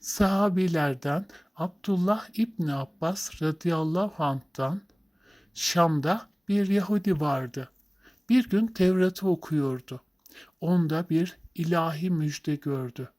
Sahabilerden Abdullah İbni Abbas radıyallahu anh'tan Şam'da bir Yahudi vardı. Bir gün Tevrat'ı okuyordu. Onda bir ilahi müjde gördü.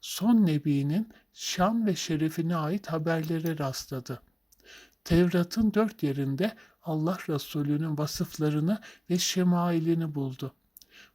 Son nebinin şan ve şerefine ait haberlere rastladı. Tevrat'ın dört yerinde Allah Resulü'nün vasıflarını ve şemailini buldu.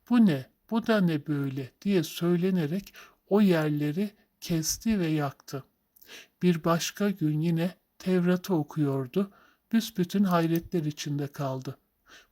Bu ne, bu da ne böyle diye söylenerek o yerleri kesti ve yaktı. Bir başka gün yine Tevrat'ı okuyordu, büsbütün hayretler içinde kaldı.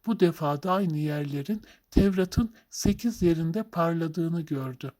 Bu defa da aynı yerlerin Tevrat'ın sekiz yerinde parladığını gördü.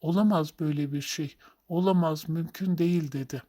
Olamaz böyle bir şey, olamaz, mümkün değil dedi.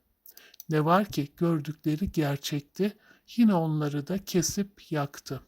Ne var ki gördükleri gerçekti, yine onları da kesip yaktı.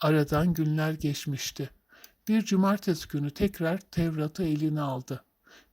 Aradan günler geçmişti. Bir cumartesi günü tekrar Tevrat'ı eline aldı.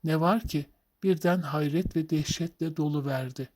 Ne var ki birden hayret ve dehşetle dolu verdi.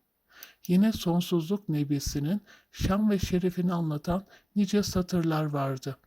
Yine sonsuzluk nebisinin şan ve şerefini anlatan nice satırlar vardı.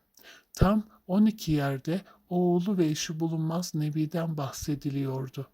Tam 12 yerde oğlu ve eşi bulunmaz Nebi'den bahsediliyordu.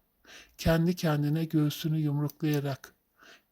Kendi kendine göğsünü yumruklayarak,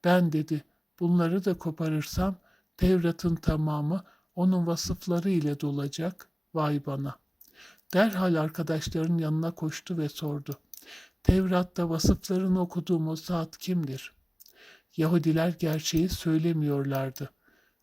ben dedi, bunları da koparırsam Tevrat'ın tamamı onun vasıfları ile dolacak, vay bana. Derhal arkadaşların yanına koştu ve sordu. Tevrat'ta vasıflarını okuduğum o zat kimdir? Yahudiler gerçeği söylemiyorlardı.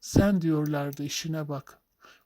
Sen diyorlardı işine bak.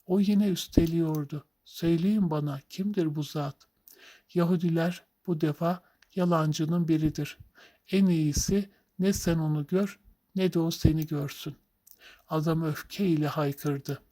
O yine üsteliyordu. Söyleyin bana kimdir bu zat? Yahudiler bu defa yalancının biridir. En iyisi ne sen onu gör ne de o seni görsün. Adam öfkeyle haykırdı.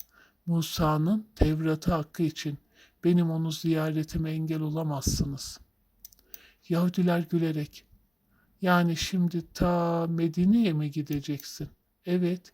Musa'nın Tevrat'ı hakkı için benim onu ziyaretime engel olamazsınız. Yahudiler gülerek, yani şimdi ta Medine'ye mi gideceksin? Evet,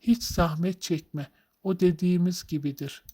hiç zahmet çekme, o dediğimiz gibidir.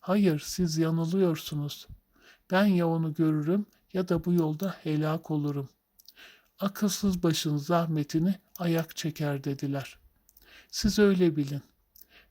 Hayır, siz yanılıyorsunuz. Ben ya onu görürüm ya da bu yolda helak olurum. Akılsız başın zahmetini ayak çeker dediler. Siz öyle bilin.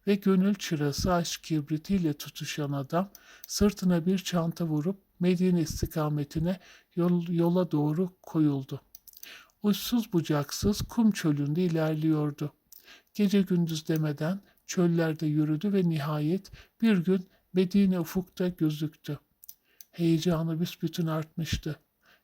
Ve gönül çırası aşk kibritiyle tutuşan adam sırtına bir çanta vurup Medine istikametine yol, yola doğru koyuldu. Uçsuz bucaksız kum çölünde ilerliyordu. Gece gündüz demeden çöllerde yürüdü ve nihayet bir gün Medine ufukta gözüktü. Heyecanı büsbütün artmıştı.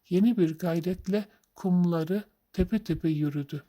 Yeni bir gayretle kumları tepe tepe yürüdü.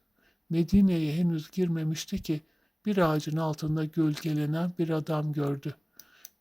Medine'ye henüz girmemişti ki bir ağacın altında gölgelenen bir adam gördü.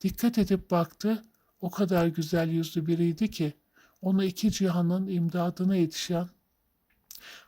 Dikkat edip baktı, o kadar güzel yüzlü biriydi ki onu iki cihanın imdadına yetişen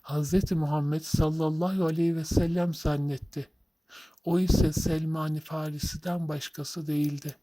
Hz. Muhammed sallallahu aleyhi ve sellem zannetti. O ise Selman-ı Farisi'den başkası değildi.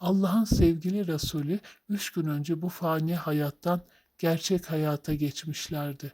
Allah'ın sevgili Resulü üç gün önce bu fani hayattan gerçek hayata geçmişlerdi.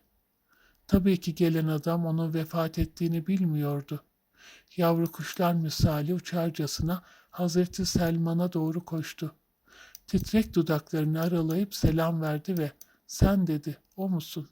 Tabii ki gelen adam onun vefat ettiğini bilmiyordu. Yavru kuşlar misali uçarcasına Hazreti Selman'a doğru koştu. Titrek dudaklarını aralayıp selam verdi ve sen dedi, o musun?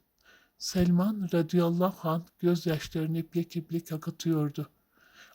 Selman radıyallahu anh gözyaşlarını iplik iplik akıtıyordu.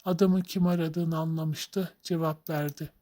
Adamın kim aradığını anlamıştı, cevap verdi.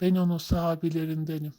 Ben onun sahabilerindenim.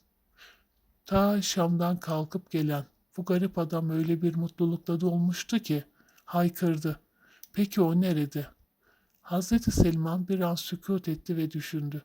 Ta Şam'dan kalkıp gelen bu garip adam öyle bir mutlulukla dolmuştu ki haykırdı. Peki o nerede? Hazreti Selman bir an sükut etti ve düşündü.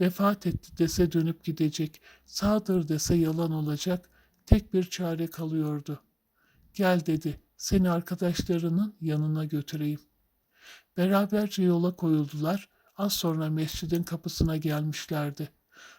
Vefat etti dese dönüp gidecek, sağdır dese yalan olacak, tek bir çare kalıyordu. Gel dedi, seni arkadaşlarının yanına götüreyim. Beraberce yola koyuldular, az sonra mescidin kapısına gelmişlerdi.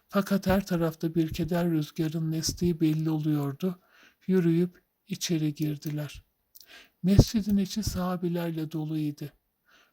Fakat her tarafta bir keder rüzgarın estiği belli oluyordu. Yürüyüp içeri girdiler. Mescidin içi sahabilerle doluydu.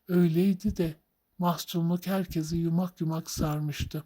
Öyleydi de mahzunluk herkesi yumak yumak sarmıştı.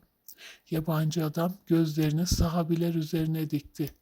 Yabancı adam gözlerini sahabiler üzerine dikti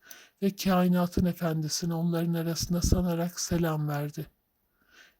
ve kainatın efendisini onların arasında sanarak selam verdi.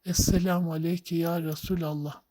Esselamu aleyke ya Resulallah.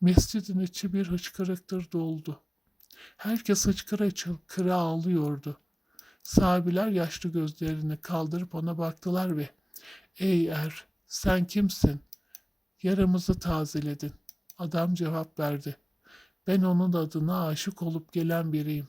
Mescidin içi bir hıçkırıktır doldu. Herkes hıçkıra hıçkıra ağlıyordu. Sahabiler yaşlı gözlerini kaldırıp ona baktılar ve ''Ey er, sen kimsin? Yaramızı tazeledin.'' Adam cevap verdi. ''Ben onun adına aşık olup gelen biriyim.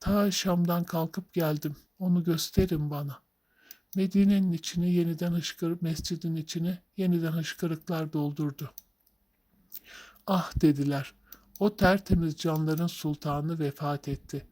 Ta Şam'dan kalkıp geldim. Onu gösterin bana.'' Medine'nin içini yeniden hışkırık, mescidin içini yeniden hışkırıklar doldurdu. Ah dediler, o tertemiz canların sultanı vefat etti.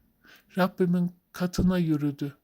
Rabbimin katına yürüdü.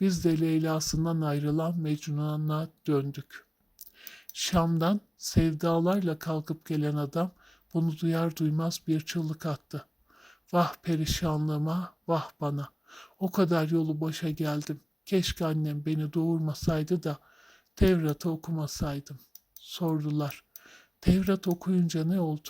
Biz de Leyla'sından ayrılan Mecnun'a döndük. Şam'dan sevdalarla kalkıp gelen adam bunu duyar duymaz bir çığlık attı. Vah perişanlığıma, vah bana. O kadar yolu boşa geldim. Keşke annem beni doğurmasaydı da Tevrat'ı okumasaydım. Sordular. Tevrat okuyunca ne oldu?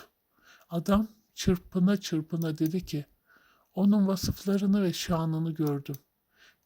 Adam çırpına çırpına dedi ki, onun vasıflarını ve şanını gördüm.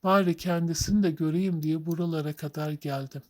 Bari kendisini de göreyim diye buralara kadar geldim.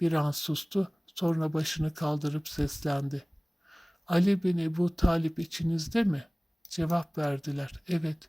Bir an sustu, sonra başını kaldırıp seslendi. Ali bin Ebu Talip içinizde mi? Cevap verdiler. Evet.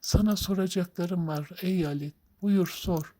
Sana soracaklarım var ey Ali. Buyur sor.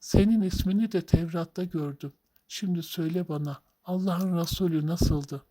Senin ismini de Tevrat'ta gördüm. Şimdi söyle bana Allah'ın Resulü nasıldı?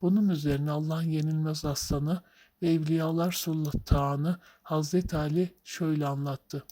Bunun üzerine Allah'ın yenilmez aslanı ve Evliyalar Sultanı Hazreti Ali şöyle anlattı.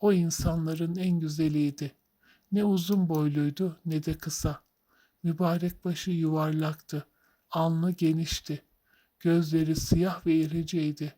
O insanların en güzeliydi. Ne uzun boyluydu ne de kısa. Mübarek başı yuvarlaktı. Alnı genişti. Gözleri siyah ve iriceydi.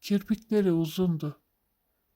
Kirpikleri uzundu.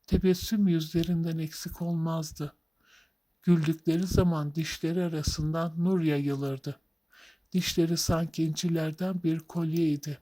Tebessüm yüzlerinden eksik olmazdı. Güldükleri zaman dişleri arasından nur yayılırdı. Dişleri sanki incilerden bir kolyeydi.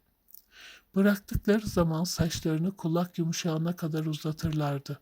Bıraktıkları zaman saçlarını kulak yumuşağına kadar uzatırlardı.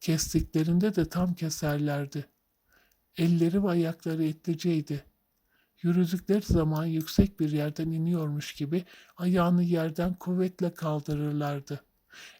Kestiklerinde de tam keserlerdi. Elleri ve ayakları etliceydi. Yürüdükleri zaman yüksek bir yerden iniyormuş gibi ayağını yerden kuvvetle kaldırırlardı.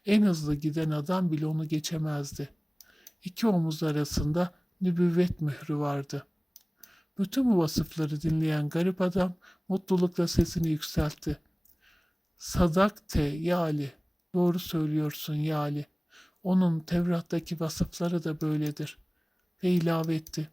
En hızlı giden adam bile onu geçemezdi. İki omuz arasında nübüvvet mührü vardı. Bütün bu vasıfları dinleyen garip adam mutlulukla sesini yükseltti. Sadakte ya Ali. Doğru söylüyorsun ya Ali. Onun Tevrat'taki vasıfları da böyledir. Ve ilave etti.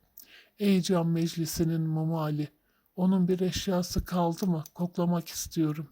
Ey can meclisinin mumu. Onun bir eşyası kaldı mı? Koklamak istiyorum.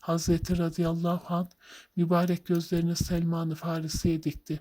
Hazreti radıyallahu anh mübarek gözlerini Selman-ı Farisi'ye dikti.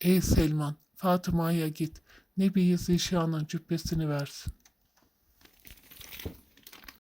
Ey Selman, Fatıma'ya git. Nebi Zişan'ın cübbesini versin.